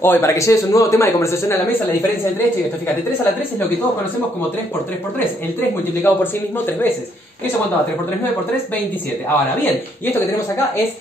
Hoy, para que lleves un nuevo tema de conversación a la mesa, la diferencia entre esto y esto. Fíjate, 3 a la 3 es lo que todos conocemos como 3 por 3 por 3. El 3 multiplicado por sí mismo 3 veces. ¿Eso cuánto va? 3 por 3, 9 por 3, 27. Ahora, bien, y esto que tenemos acá es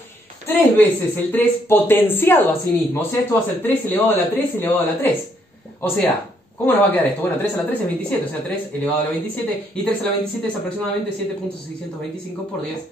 3 veces el 3 potenciado a sí mismo. O sea, esto va a ser 3 elevado a la 3 elevado a la 3. O sea, ¿cómo nos va a quedar esto? Bueno, 3 a la 3 es 27, o sea, 3 elevado a la 27. Y 3 a la 27 es aproximadamente 7.625 por 10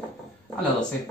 a la 12.